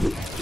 you